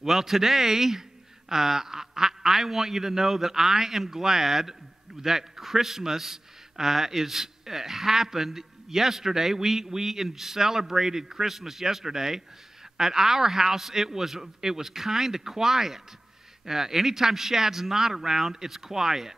Well, today, uh, I, I, want you to know that I am glad that Christmas uh, is uh, happened yesterday. We, we celebrated Christmas yesterday. At our house, it was, it was kind of quiet. Uh, anytime Shad's not around, it's quiet.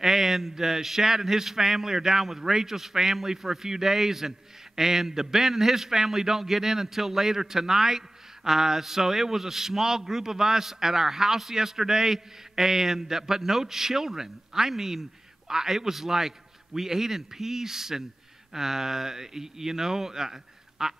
And uh, Shad and his family are down with Rachel's family for a few days, and, and Ben and his family don't get in until later tonight. Uh, so it was a small group of us at our house yesterday, and uh, but no children. I mean, it was like we ate in peace, and uh, you know, uh, I,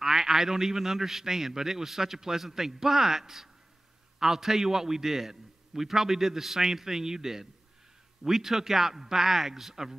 I, I don't even understand, but it was such a pleasant thing. But I'll tell you what we did. We probably did the same thing you did. We took out bags of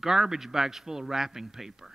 garbage bags full of wrapping paper.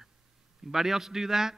Anybody else do that?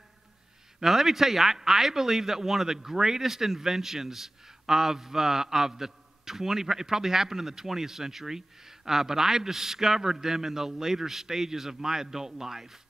Now, let me tell you, I, I believe that one of the greatest inventions of, uh, of the 20, it probably happened in the 20th century, uh, but I've discovered them in the later stages of my adult life.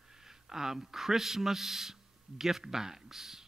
Um, Christmas gift bags.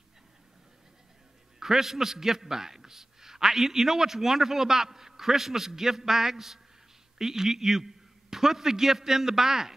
Christmas gift bags. I, you, you, know what's wonderful about Christmas gift bags? You, you put the gift in the bag.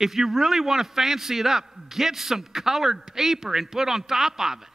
If you really want to fancy it up, get some colored paper and put on top of it.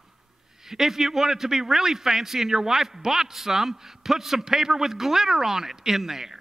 If you want it to be really fancy and your wife bought some, put some paper with glitter on it in there.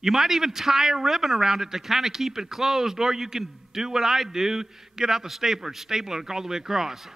You might even tie a ribbon around it to kind of keep it closed, or you can do what I do get out the stapler and staple it all the way across.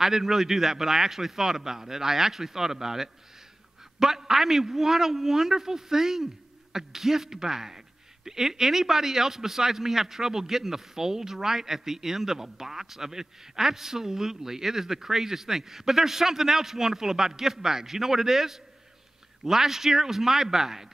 I didn't really do that, but I actually thought about it. I actually thought about it. But I mean, what a wonderful thing a gift bag. Anybody else besides me have trouble getting the folds right at the end of a box of it? Absolutely. It is the craziest thing. But there's something else wonderful about gift bags. You know what it is? Last year it was my bag.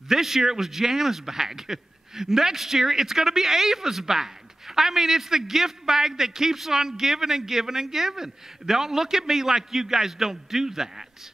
This year it was Jana's bag. Next year it's going to be Ava's bag. I mean, it's the gift bag that keeps on giving and giving and giving. Don't look at me like you guys don't do that.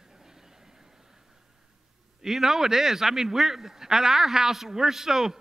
You know it is. I mean, we're at our house, we're so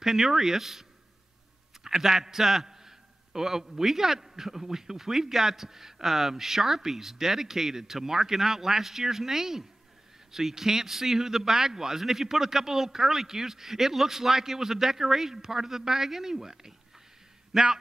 penurious that uh, we got we, have got um, sharpies dedicated to marking out last year's name so you can't see who the bag was. And if you put a couple little curly cues, it looks like it was a decoration part of the bag anyway. Now,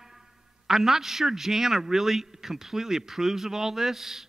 I'm not sure Jana really completely approves of all this.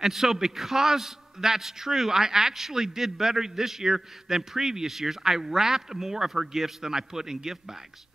And so, because that's true, I actually did better this year than previous years. I wrapped more of her gifts than I put in gift bags.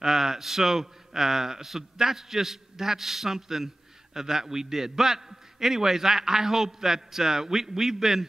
Uh, so, uh, so that's just that's something uh, that we did. But, anyways, I, I hope that uh, we we've been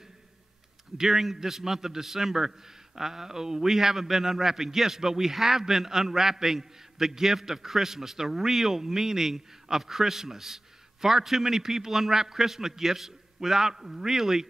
during this month of December, uh, we haven't been unwrapping gifts, but we have been unwrapping the gift of Christmas, the real meaning of Christmas. Far too many people unwrap Christmas gifts without really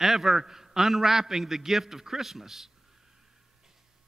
ever unwrapping the gift of Christmas.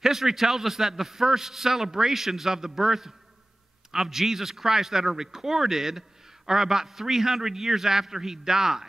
History tells us that the first celebrations of the birth of Jesus Christ that are recorded are about 300 years after he died.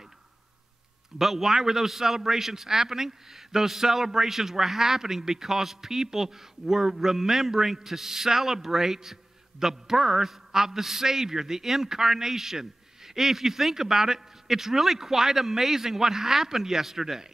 But why were those celebrations happening? Those celebrations were happening because people were remembering to celebrate the birth of the Savior, the incarnation. If you think about it, it's really quite amazing what happened yesterday.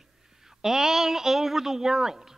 All over the world,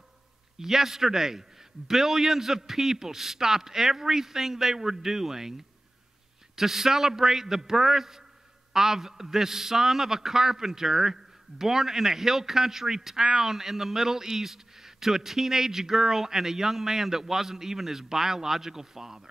yesterday, billions of people stopped everything they were doing to celebrate the birth of this son of a carpenter born in a hill country town in the Middle East to a teenage girl and a young man that wasn't even his biological father.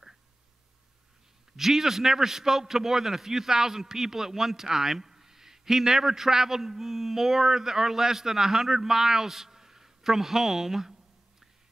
Jesus never spoke to more than a few thousand people at one time. He never traveled more or less than 100 miles from home.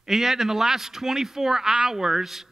And yet, in the last 24 hours,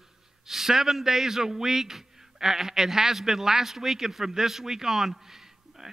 seven days a week, it has been last week and from this week on,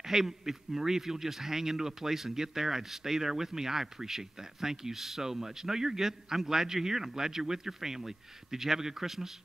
hey, Marie, if you'll just hang into a place and get there, I'd stay there with me. I appreciate that. Thank you so much. No, you're good. I'm glad you're here and I'm glad you're with your family. Did you have a good Christmas?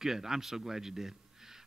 Good. I'm so glad you did.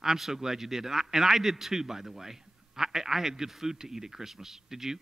I'm so glad you did. And I, and I did too, by the way. I, I had good food to eat at Christmas. Did you?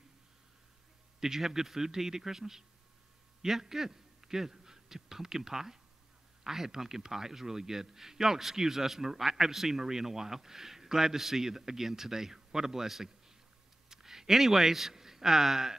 Did you have good food to eat at Christmas? Yeah, good. Good. Pumpkin pie? I had pumpkin pie. It was really good. Y'all excuse us. I haven't seen Marie in a while. Glad to see you again today. What a blessing. Anyways, uh,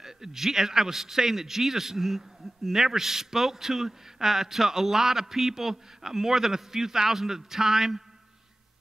as I was saying that Jesus n- never spoke to, uh, to a lot of people, uh, more than a few thousand at a time.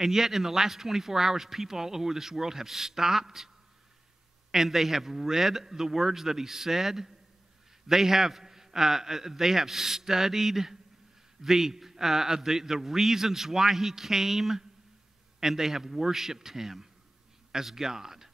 And yet, in the last 24 hours, people all over this world have stopped and they have read the words that he said. They have, uh, they have studied the, uh, the, the reasons why he came, and they have worshiped him as God.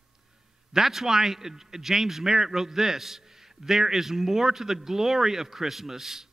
That's why James Merritt wrote this There is more to the glory of Christmas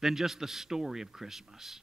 than just the story of Christmas.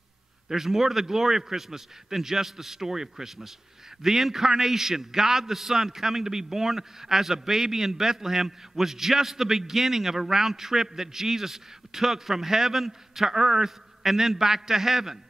There's more to the glory of Christmas than just the story of Christmas. The incarnation, God the Son coming to be born as a baby in Bethlehem, was just the beginning of a round trip that Jesus took from heaven to earth and then back to heaven.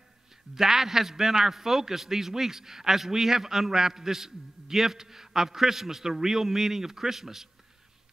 That has been our focus these weeks as we have unwrapped this gift of Christmas, the real meaning of Christmas.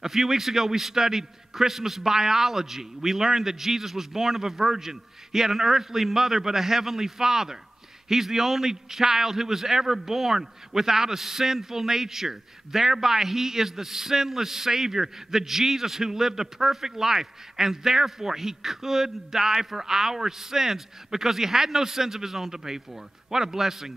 A few weeks ago, we studied Christmas biology. We learned that Jesus was born of a virgin. He had an earthly mother, but a heavenly father. He's the only child who was ever born without a sinful nature. Thereby, he is the sinless Savior, the Jesus who lived a perfect life, and therefore he could die for our sins because he had no sins of his own to pay for. What a blessing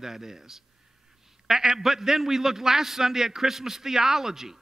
that is. But then we looked last Sunday at Christmas theology.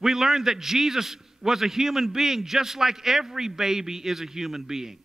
We learned that Jesus was a human being just like every baby is a human being.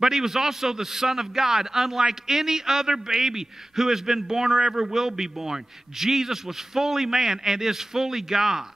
But he was also the Son of God, unlike any other baby who has been born or ever will be born. Jesus was fully man and is fully God.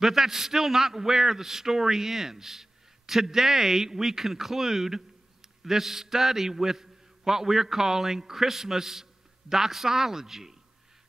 But that's still not where the story ends. Today, we conclude this study with what we're calling Christmas doxology.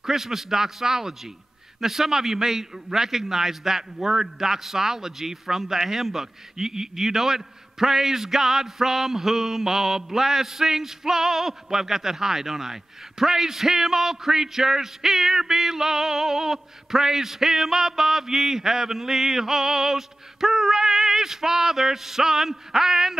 Christmas doxology. Now, some of you may recognize that word doxology from the hymn book. You, you, you know it? Praise God from whom all blessings flow. Boy, I've got that high, don't I? Praise Him, all creatures here below. Praise Him above, ye heavenly host. Praise Father, Son, and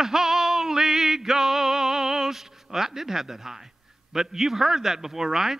Holy Ghost. Well, that did have that high. But you've heard that before, right?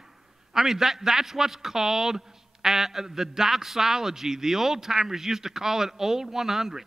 I mean, that, that's what's called uh, the doxology. The old timers used to call it Old 100th.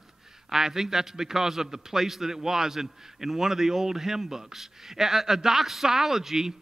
I think that's because of the place that it was in, in one of the old hymn books. A, a doxology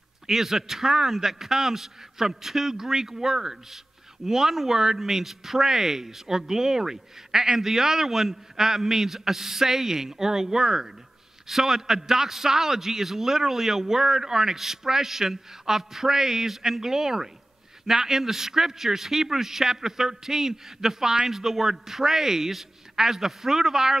is a term that comes from two Greek words. One word means praise or glory, and the other one uh, means a saying or a word. So, a, a, doxology is literally a word or an expression of praise and glory. Now, in the scriptures, Hebrews chapter 13 defines the word praise as the fruit of our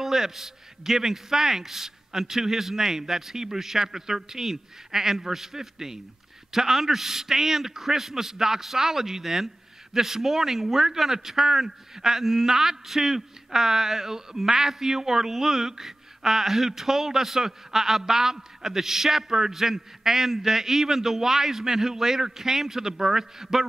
lips, giving thanks unto his name. That's Hebrews chapter 13 and verse 15. To understand Christmas doxology, then, this morning we're going to turn uh, not to uh, Matthew or Luke uh, who told us uh, uh about uh, the shepherds and, and uh, even the wise men who later came to the birth, but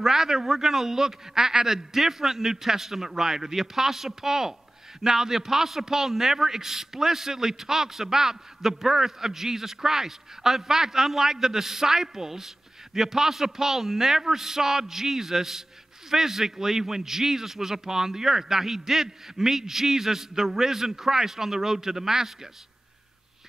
rather we're going to look at, at a different New Testament writer, the Apostle Paul. Now, the Apostle Paul never explicitly talks about the birth of Jesus Christ. In fact, unlike the disciples, the Apostle Paul never saw Jesus physically when Jesus was upon the earth. Now, he did meet Jesus, the risen Christ, on the road to Damascus.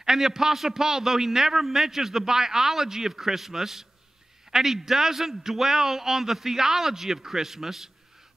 And the Apostle Paul, though he never mentions the biology of Christmas, and he doesn't dwell on the theology of Christmas,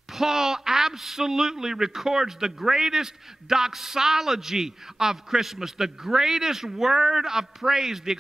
Paul absolutely records the greatest doxology of Christmas, the greatest word of praise, the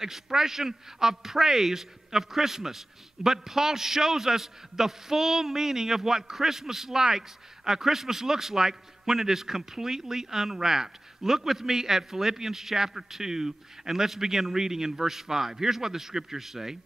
expression of praise of Christmas. But Paul shows us the full meaning of what Christmas likes, uh, Christmas looks like when it is completely unwrapped. Look with me at Philippians chapter 2 and let's begin reading in verse 5. Here's what the scriptures say.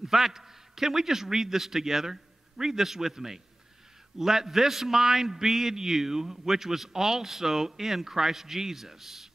In fact, can we just read this together? Read this with me. Let this mind be in you, which was also in Christ Jesus.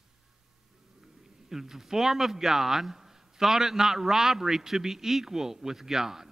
In the form of God, thought it not robbery to be equal with God,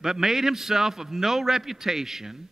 but made himself of no reputation,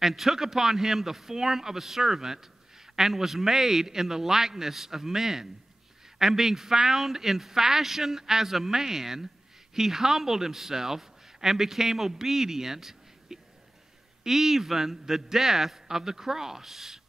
and took upon him the form of a servant, and was made in the likeness of men And being found in fashion as a man, he humbled himself and became obedient, even the death of the cross.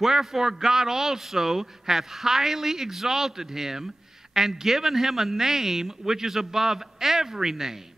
Wherefore God also hath highly exalted him and given him a name which is above every name,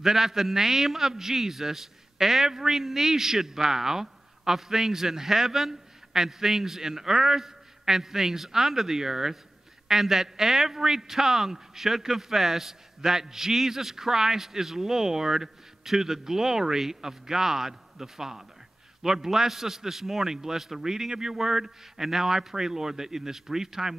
that at the name of Jesus every knee should bow of things in heaven and things in earth and things under the earth and that every tongue should confess that Jesus Christ is Lord to the glory of God the Father. Lord, bless us this morning. Bless the reading of your word. And now I pray, Lord, that in this brief time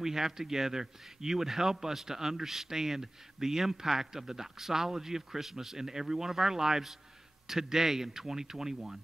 we have together, you would help us to understand the impact of the doxology of Christmas in every one of our lives today in 2021.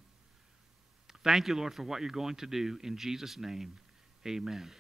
Thank you, Lord, for what you're going to do. In Jesus' name, amen.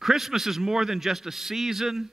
Christmas is more than just a season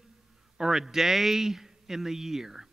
or a day in the year.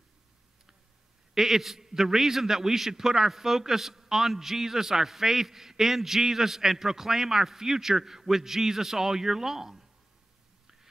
It's the reason that we should put our focus on Jesus, our faith in Jesus, and proclaim our future with Jesus all year long.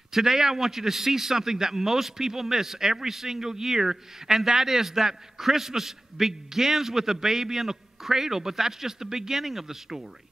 Today, I want you to see something that most people miss every single year, and that is that Christmas begins with a baby in a cradle, but that's just the beginning of the story.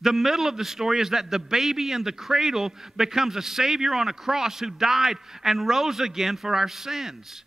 The middle of the story is that the baby in the cradle becomes a Savior on a cross who died and rose again for our sins.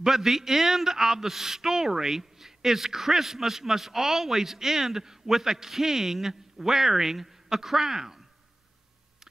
But the end of the story is Christmas must always end with a king wearing a crown.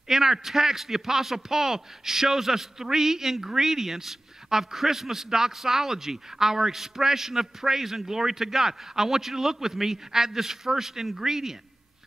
In our text, the Apostle Paul shows us three ingredients of Christmas doxology, our expression of praise and glory to God. I want you to look with me at this first ingredient.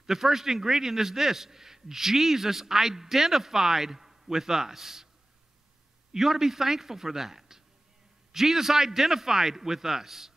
The first ingredient is this Jesus identified with us. You ought to be thankful for that. Jesus identified with us.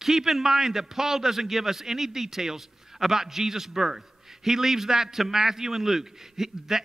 Keep in mind that Paul doesn't give us any details about Jesus' birth. He leaves that to Matthew and Luke.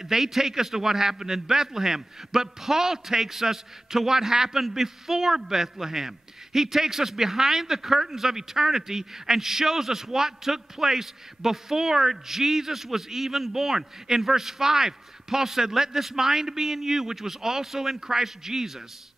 They take us to what happened in Bethlehem. But Paul takes us to what happened before Bethlehem. He takes us behind the curtains of eternity and shows us what took place before Jesus was even born. In verse 5, Paul said, Let this mind be in you, which was also in Christ Jesus,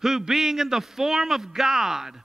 who being in the form of God,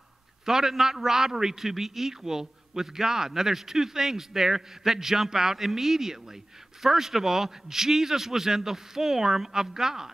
thought it not robbery to be equal with God. Now, there's two things there that jump out immediately. First of all, Jesus was in the form of God.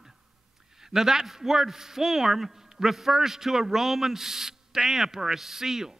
Now, that word form refers to a Roman stamp or a seal.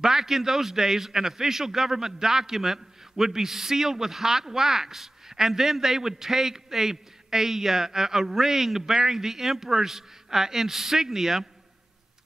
Back in those days, an official government document would be sealed with hot wax, and then they would take a, a, uh, a ring bearing the emperor's uh, insignia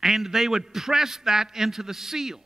and they would press that into the seal.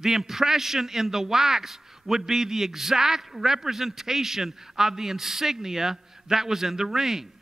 The impression in the wax would be the exact representation of the insignia that was in the ring.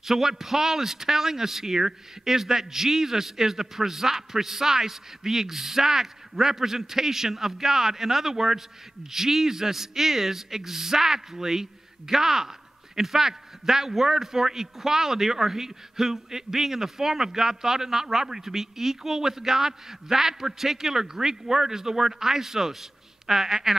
So, what Paul is telling us here is that Jesus is the precise, the exact representation of God. In other words, Jesus is exactly God. In fact, that word for equality, or he, who being in the form of God thought it not robbery to be equal with God, that particular Greek word is the word isos. Uh, an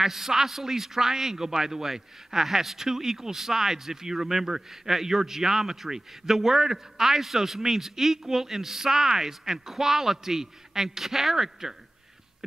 isosceles triangle, by the way, uh, has two equal sides if you remember uh, your geometry. The word isos means equal in size and quality and character.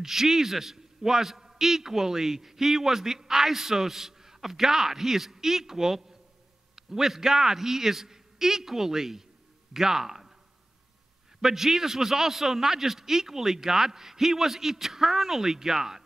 Jesus was equally, he was the isos of God. He is equal with God, he is equally God. But Jesus was also not just equally God, he was eternally God.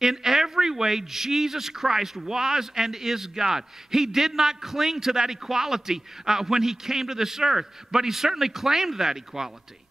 In every way, Jesus Christ was and is God. He did not cling to that equality uh, when he came to this earth, but he certainly claimed that equality.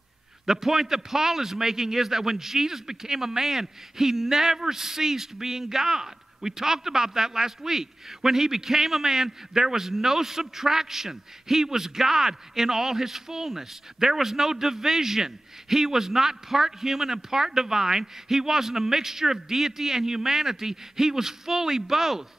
The point that Paul is making is that when Jesus became a man, he never ceased being God. We talked about that last week. When he became a man, there was no subtraction. He was God in all his fullness. There was no division. He was not part human and part divine. He wasn't a mixture of deity and humanity. He was fully both.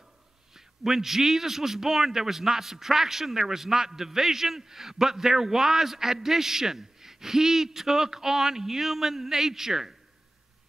When Jesus was born, there was not subtraction, there was not division, but there was addition. He took on human nature.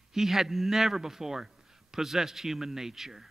He had never before possessed human nature.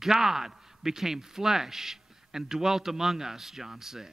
God became flesh and dwelt among us, John said.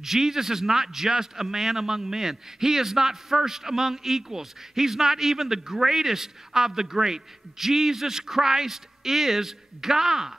Jesus is not just a man among men. He is not first among equals. He's not even the greatest of the great. Jesus Christ is God.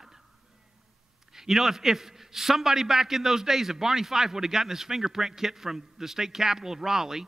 You know, if, if somebody back in those days, if Barney Fife would have gotten his fingerprint kit from the state capital of Raleigh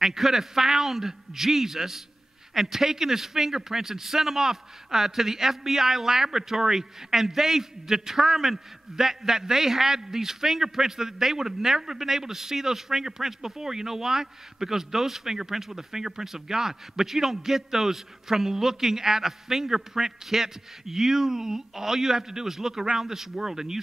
and could have found Jesus, and taken his fingerprints and sent them off uh, to the FBI laboratory, and they determined that, that they had these fingerprints that they would have never been able to see those fingerprints before. You know why? Because those fingerprints were the fingerprints of God. But you don't get those from looking at a fingerprint kit. You all you have to do is look around this world and you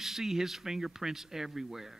see his fingerprints everywhere.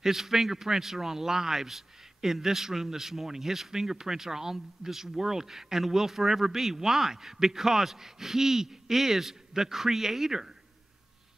His fingerprints are on lives in this room this morning. His fingerprints are on this world and will forever be. Why? Because He is the Creator.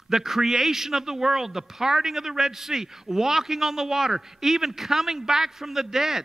The creation of the world, the parting of the Red Sea, walking on the water, even coming back from the dead.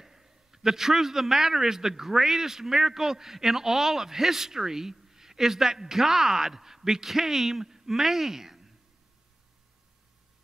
The truth of the matter is, the greatest miracle in all of history is that God became man.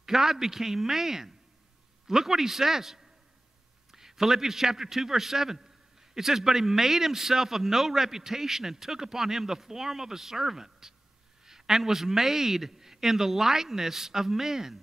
God became man. Look what he says. Philippians chapter 2, verse 7. It says, But he made himself of no reputation and took upon him the form of a servant and was made in the likeness of men.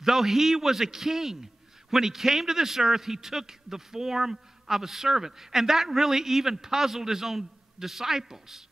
Though he was a king, when he came to this earth, he took the form of a servant. And that really even puzzled his own disciples.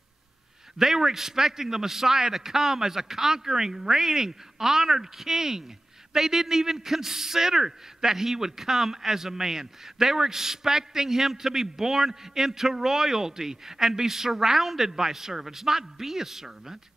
They were expecting the Messiah to come as a conquering, reigning, honored king. They didn't even consider that he would come as a man. They were expecting him to be born into royalty and be surrounded by servants, not be a servant.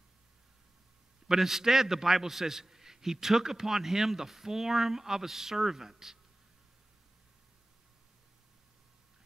But instead, the Bible says he took upon him the form of a servant.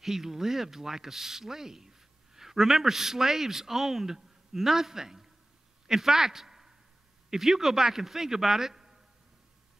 He lived like a slave. Remember, slaves owned nothing. In fact, if you go back and think about it,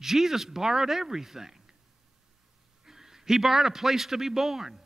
Jesus borrowed everything. He borrowed a place to be born.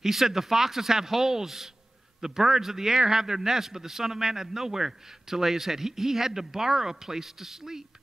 He said, The foxes have holes, the birds of the air have their nests, but the Son of Man had nowhere to lay his head. He, he had to borrow a place to sleep.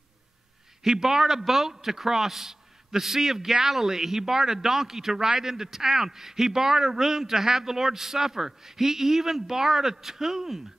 He borrowed a boat to cross the Sea of Galilee. He borrowed a donkey to ride into town. He borrowed a room to have the Lord's Supper. He even borrowed a tomb.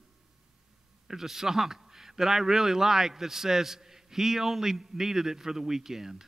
There's a song that I really like that says, he only needed it for the weekend.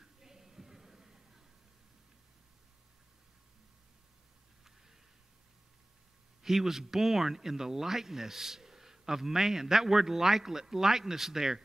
He was born in the likeness of man. That word likeness there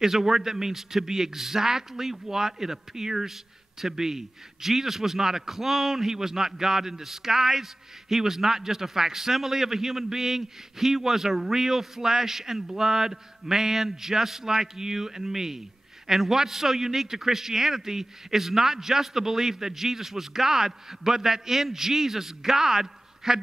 is a word that means to be exactly what it appears to be. Jesus was not a clone. He was not God in disguise. He was not just a facsimile of a human being. He was a real flesh and blood man, just like you and me. And what's so unique to Christianity is not just the belief that Jesus was God, but that in Jesus, God had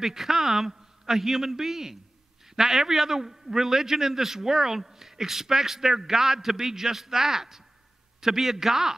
become a human being. Now, every other religion in this world expects their God to be just that, to be a God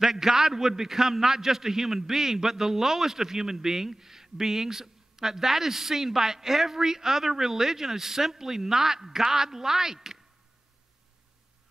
that God would become not just a human being, but the lowest of human being, beings. That is seen by every other religion as simply not God like.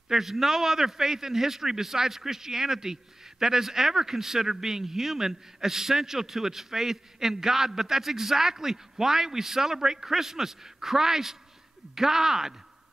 There's no other faith in history besides Christianity that has ever considered being human essential to its faith in God. But that's exactly why we celebrate Christmas. Christ, God,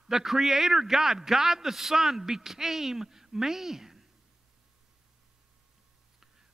the Creator God, God the Son, became man.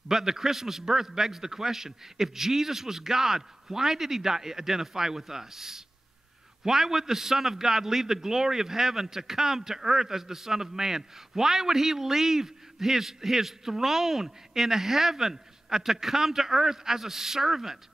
But the Christmas birth begs the question if Jesus was God, why did he die, identify with us? Why would the Son of God leave the glory of heaven to come to earth as the Son of Man? Why would he leave his, his throne in heaven uh, to come to earth as a servant?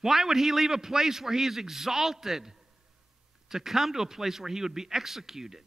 Why would he leave a place where he is exalted to come to a place where he would be executed?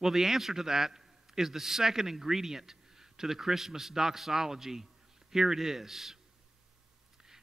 Well, the answer to that is the second ingredient to the Christmas doxology. Here it is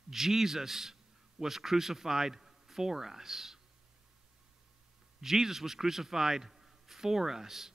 Jesus was crucified for us. Jesus was crucified for us.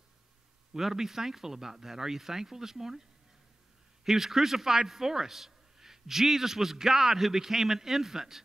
We ought to be thankful about that. Are you thankful this morning? He was crucified for us. Jesus was God who became an infant.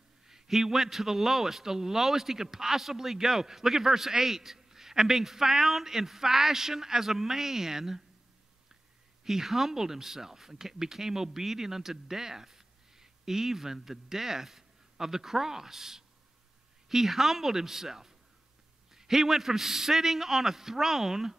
He went to the lowest, the lowest he could possibly go. Look at verse 8. And being found in fashion as a man, he humbled himself and became obedient unto death, even the death of the cross. He humbled himself. He went from sitting on a throne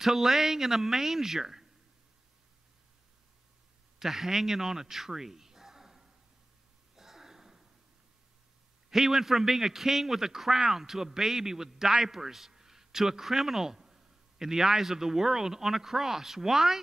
to laying in a manger to hanging on a tree. He went from being a king with a crown to a baby with diapers to a criminal in the eyes of the world on a cross. Why?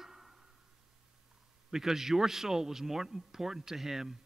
Because your soul was more important to him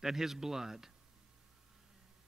than his blood.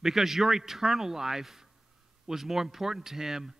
Because your eternal life was more important to him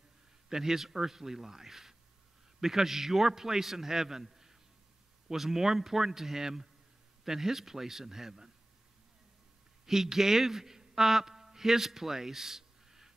than his earthly life. Because your place in heaven was more important to him than his place in heaven. He gave up his place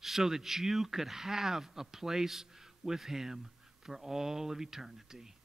so that you could have a place with him for all of eternity.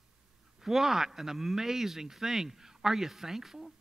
What an amazing thing. Are you thankful?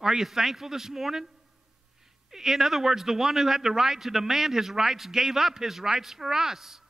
Are you thankful this morning? In other words, the one who had the right to demand his rights gave up his rights for us.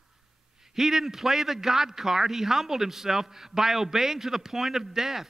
He didn't play the God card, he humbled himself by obeying to the point of death.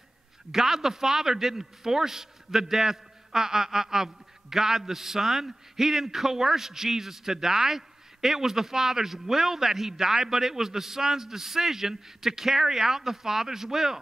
God the Father didn't force the death uh, uh, uh of God the Son. He didn't coerce Jesus to die. It was the Father's will that he died, but it was the Son's decision to carry out the Father's will.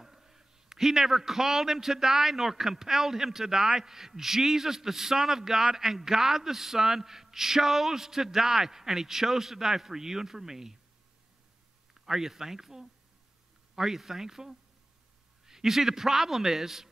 He never called him to die nor compelled him to die. Jesus, the Son of God, and God the Son chose to die, and he chose to die for you and for me. Are you thankful? Are you thankful? You see, the problem is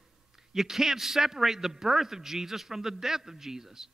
you can't separate the birth of Jesus from the death of Jesus.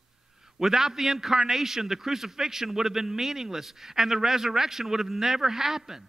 Without the incarnation, the crucifixion would have been meaningless and the resurrection would have never happened.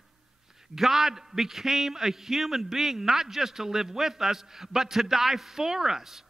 God became a human being not just to live with us, but to die for us.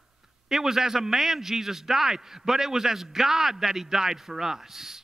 It was as a man Jesus died, but it was as God that he died for us.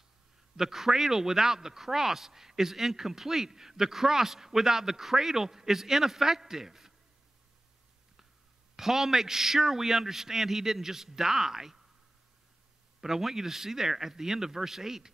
The cradle without the cross is incomplete. The cross without the cradle is ineffective. Paul makes sure we understand he didn't just die, but I want you to see there at the end of verse 8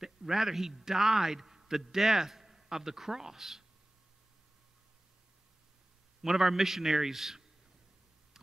that rather he died the death of the cross. One of our missionaries,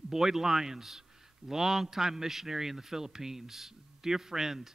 Boyd Lyons, longtime missionary in the Philippines, dear friend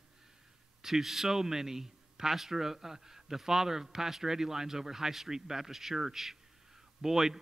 to so many, pastor, uh, uh, the father of Pastor Eddie Lyons over at High Street Baptist Church. Boyd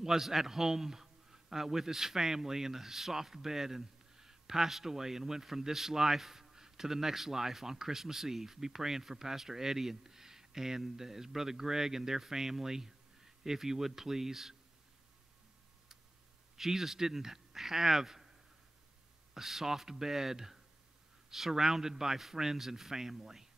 was at home uh, with his family in a soft bed and passed away and went from this life to the next life on Christmas Eve. Be praying for Pastor Eddie and, and uh, his brother Greg and their family, if you would please. Jesus didn't have a soft bed surrounded by friends and family.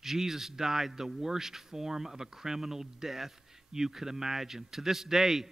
Jesus died the worst form of a criminal death you could imagine. To this day,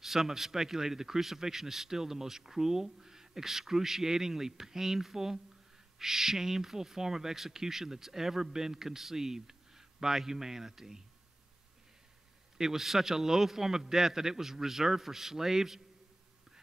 some have speculated the crucifixion is still the most cruel, excruciatingly painful, shameful form of execution that's ever been conceived by humanity. It was such a low form of death that it was reserved for slaves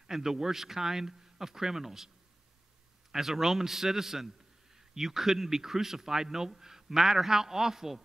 and the worst kind of criminals. As a Roman citizen, you couldn't be crucified no matter how awful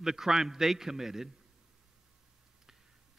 the crime they committed.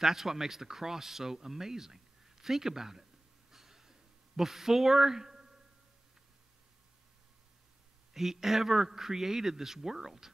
That's what makes the cross so amazing. Think about it. Before he ever created this world,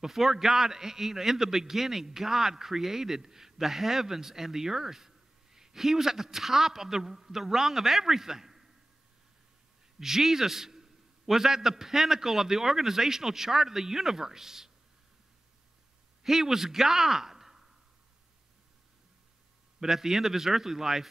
before God, you know, in the beginning, God created the heavens and the earth. He was at the top of the, the rung of everything. Jesus was at the pinnacle of the organizational chart of the universe. He was God. But at the end of his earthly life,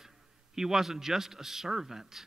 he wasn't just a servant,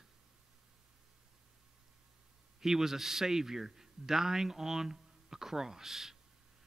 he was a Savior dying on a cross.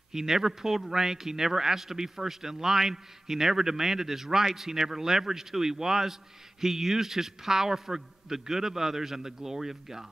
He never pulled rank. He never asked to be first in line. He never demanded his rights. He never leveraged who he was. He used his power for the good of others and the glory of God.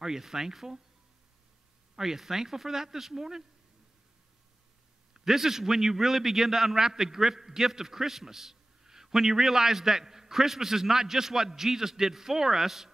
Are you thankful? Are you thankful for that this morning? This is when you really begin to unwrap the gift of Christmas. When you realize that Christmas is not just what Jesus did for us,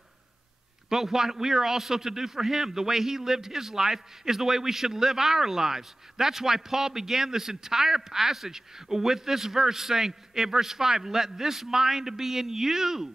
but what we are also to do for him. The way he lived his life is the way we should live our lives. That's why Paul began this entire passage with this verse saying, in verse 5, let this mind be in you,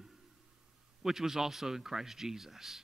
which was also in Christ Jesus.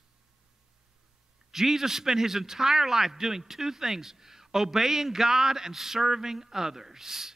Jesus spent his entire life doing two things obeying God and serving others.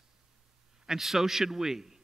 And so should we.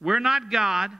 We're not God,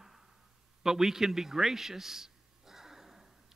but we can be gracious.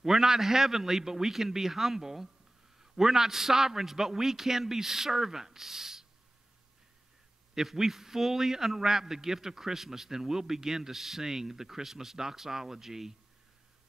We're not heavenly, but we can be humble. We're not sovereigns, but we can be servants. If we fully unwrap the gift of Christmas, then we'll begin to sing the Christmas doxology.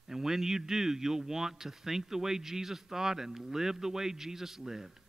And when you do, you'll want to think the way Jesus thought and live the way Jesus lived.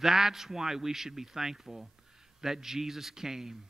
That's why we should be thankful that Jesus came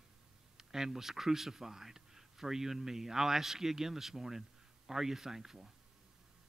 and was crucified for you and me. I'll ask you again this morning are you thankful?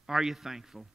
Are you thankful?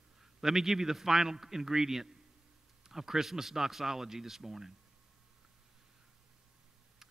Let me give you the final ingredient of Christmas doxology this morning.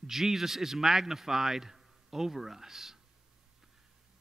Jesus is magnified over us.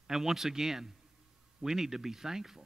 And once again, we need to be thankful.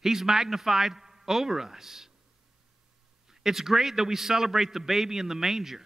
He's magnified over us. It's great that we celebrate the baby in the manger.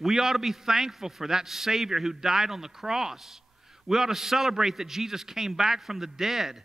We ought to be thankful for that Savior who died on the cross. We ought to celebrate that Jesus came back from the dead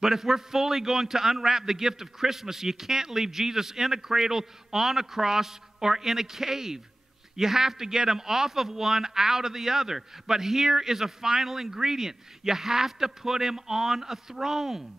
but if we're fully going to unwrap the gift of Christmas, you can't leave Jesus in a cradle, on a cross, or in a cave. You have to get him off of one, out of the other. But here is a final ingredient you have to put him on a throne.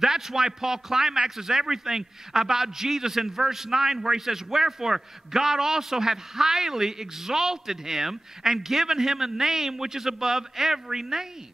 That's why Paul climaxes everything about Jesus in verse 9, where he says, Wherefore God also hath highly exalted him and given him a name which is above every name.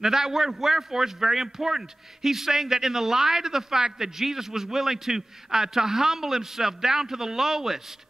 Now, that word wherefore is very important. He's saying that in the light of the fact that Jesus was willing to, uh, to humble himself down to the lowest,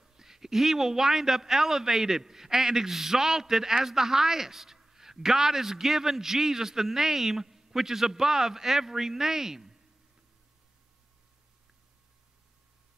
he will wind up elevated and exalted as the highest. God has given Jesus the name which is above every name.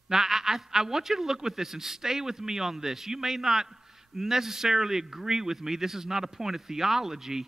Now, I, I, want you to look with this and stay with me on this. You may not necessarily agree with me. This is not a point of theology.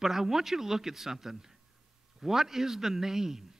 But I want you to look at something. What is the name?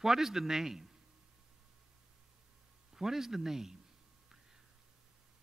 What is the name? What is the name?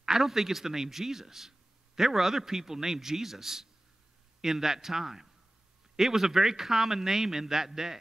I don't think it's the name Jesus. There were other people named Jesus in that time. It was a very common name in that day.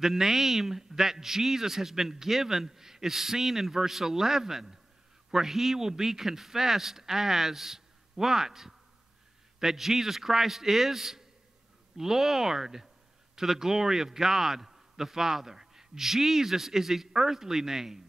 The name that Jesus has been given is seen in verse 11, where he will be confessed as what? that Jesus Christ is Lord to the glory of God the Father. Jesus is his earthly name.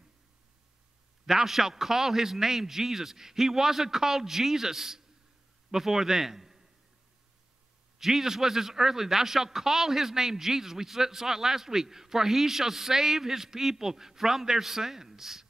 Thou shalt call his name Jesus. He wasn't called Jesus before then. Jesus was his earthly. Thou shalt call his name Jesus. We saw it last week. For he shall save his people from their sins.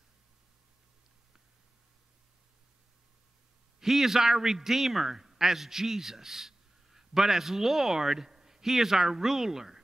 He is our Redeemer as Jesus, but as Lord, He is our ruler.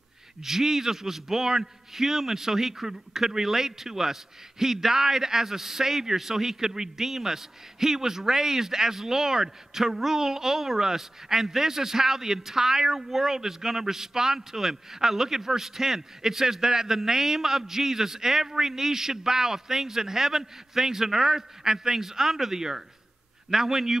Jesus was born human so he could, could relate to us. He died as a Savior so he could redeem us. He was raised as Lord to rule over us. And this is how the entire world is going to respond to him. Uh, look at verse 10. It says that at the name of Jesus, every knee should bow of things in heaven, things in earth, and things under the earth. Now, when you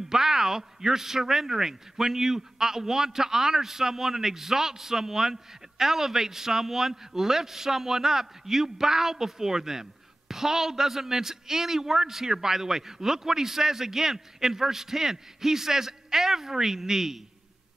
bow, you're surrendering. When you uh, want to honor someone and exalt someone, and elevate someone, lift someone up, you bow before them. Paul doesn't mince any words here, by the way. Look what he says again in verse 10. He says, Every knee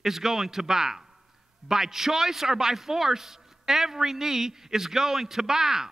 is going to bow. By choice or by force, every knee is going to bow.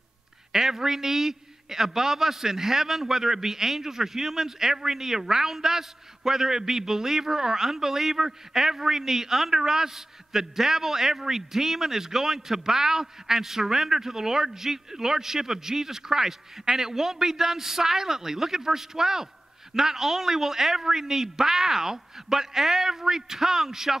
Every knee above us in heaven, whether it be angels or humans, every knee around us, whether it be believer or unbeliever, every knee under us, the devil, every demon is going to bow and surrender to the Lord, Lordship of Jesus Christ. And it won't be done silently. Look at verse 12. Not only will every knee bow, but every tongue shall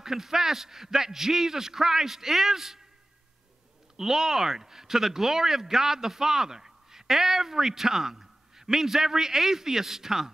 confess that Jesus Christ is Lord to the glory of God the Father. Every tongue means every atheist tongue.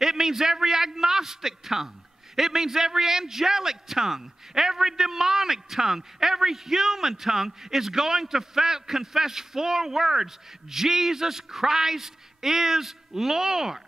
It means every agnostic tongue. It means every angelic tongue, every demonic tongue, every human tongue is going to fe- confess four words Jesus Christ is Lord.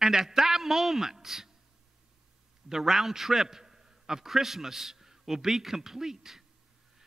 And at that moment, the round trip of Christmas will be complete.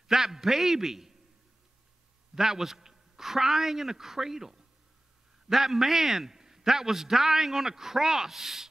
That baby that was crying in a cradle, that man that was dying on a cross,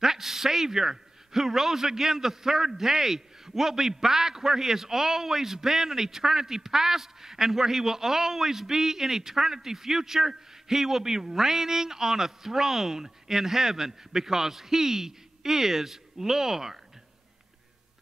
that Savior who rose again the third day will be back where he has always been in eternity past and where he will always be in eternity future. He will be reigning on a throne in heaven because he is Lord.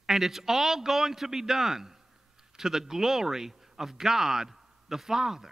And it's all going to be done to the glory of God the Father.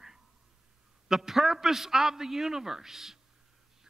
The purpose of the universe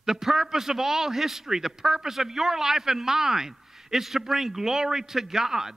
the purpose of all history, the purpose of your life and mine, is to bring glory to God.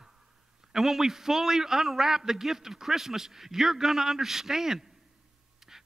And when we fully unwrap the gift of Christmas, you're going to understand.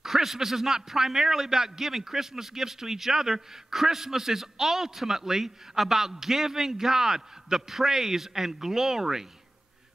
Christmas is not primarily about giving Christmas gifts to each other. Christmas is ultimately about giving God the praise and glory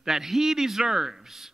that He deserves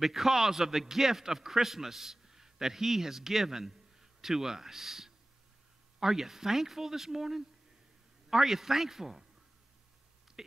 because of the gift of Christmas that He has given to us. Are you thankful this morning? Are you thankful?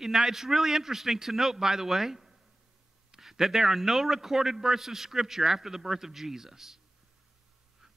Now, it's really interesting to note, by the way, that there are no recorded births in Scripture after the birth of Jesus.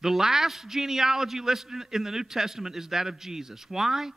The last genealogy listed in the New Testament is that of Jesus. Why?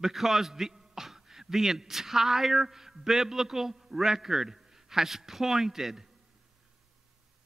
Because the, the entire biblical record has pointed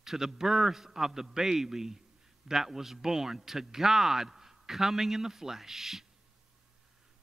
to the birth of the baby that was born, to God coming in the flesh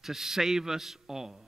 to save us all.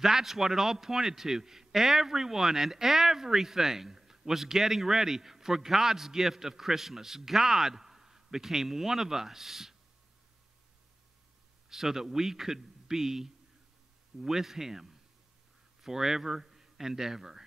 That's what it all pointed to. Everyone and everything was getting ready for God's gift of Christmas. God became one of us so that we could be with Him forever and ever.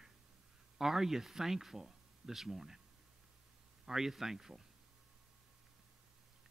Are you thankful this morning? Are you thankful?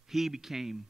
He became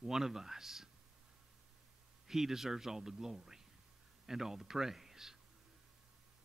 one of us. He deserves all the glory and all the praise.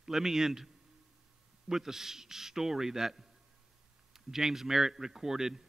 Let me end with a story that James Merritt recorded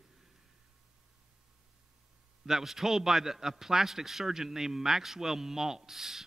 that was told by the, a plastic surgeon named Maxwell Maltz.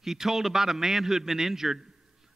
He told about a man who had been injured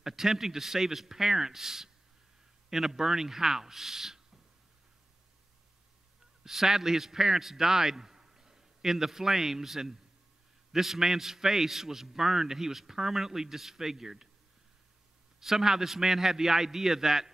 attempting to save his parents in a burning house. Sadly, his parents died in the flames, and this man's face was burned and he was permanently disfigured. Somehow, this man had the idea that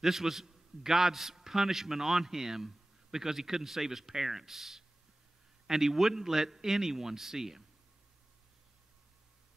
this was God's punishment on him because he couldn't save his parents. And he wouldn't let anyone see him.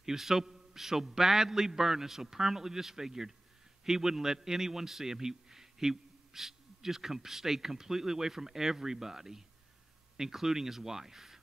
He was so, so badly burned and so permanently disfigured, he wouldn't let anyone see him. He, he just com- stayed completely away from everybody, including his wife.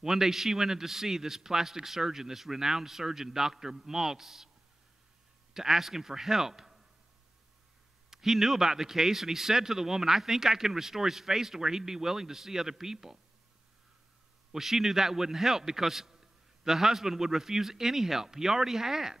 One day she went in to see this plastic surgeon, this renowned surgeon, Dr. Maltz, to ask him for help. He knew about the case and he said to the woman, I think I can restore his face to where he'd be willing to see other people. Well, she knew that wouldn't help because the husband would refuse any help. He already had.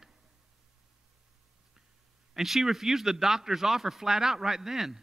And she refused the doctor's offer flat out right then.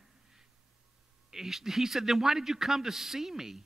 He said, Then why did you come to see me?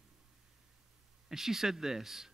And she said this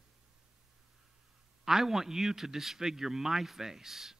I want you to disfigure my face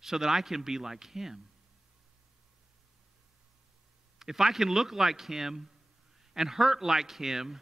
so that I can be like him. If I can look like him and hurt like him,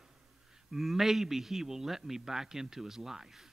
maybe he will let me back into his life.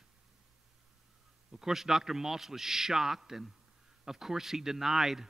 Of course, Dr. Maltz was shocked and of course, he denied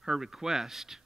her request.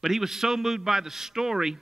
But he was so moved by the story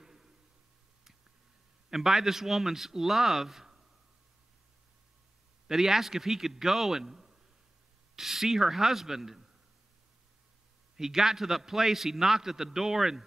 and by this woman's love that he asked if he could go and see her husband. He got to the place, he knocked at the door, and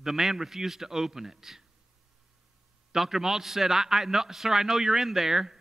the man refused to open it. Dr. Maltz said, I, I know, Sir, I know you're in there.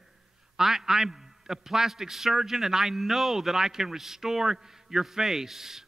I, I'm a plastic surgeon and I know that I can restore your face.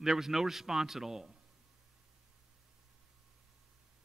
There was no response at all.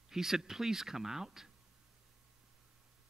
He said, Please come out.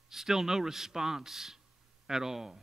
Still no response at all.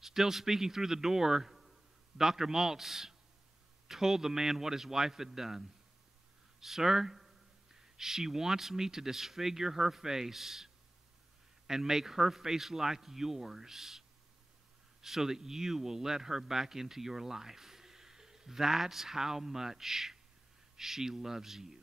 Still speaking through the door, Dr. Maltz told the man what his wife had done. Sir, she wants me to disfigure her face and make her face like yours so that you will let her back into your life. That's how much she loves you.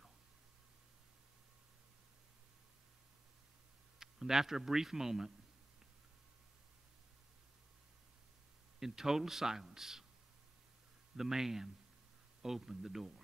And after a brief moment, in total silence, the man opened the door.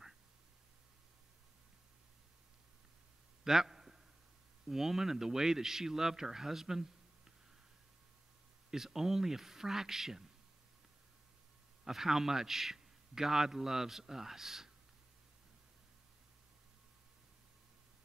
That woman and the way that she loved her husband is only a fraction of how much God loves us.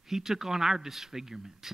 He took on our disfigurement.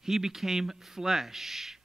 He became flesh.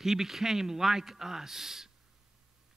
He became like us.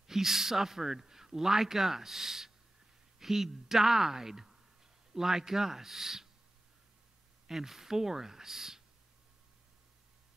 He suffered like us. He died like us and for us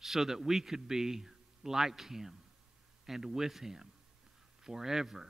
so that we could be like Him and with Him forever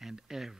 and ever.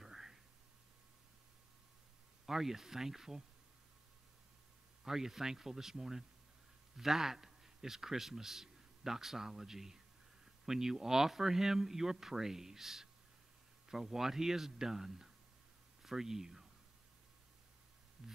Are you thankful? Are you thankful this morning? That is Christmas doxology. When you offer him your praise for what he has done for you.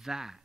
That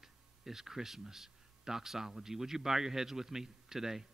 is Christmas doxology. Would you bow your heads with me today?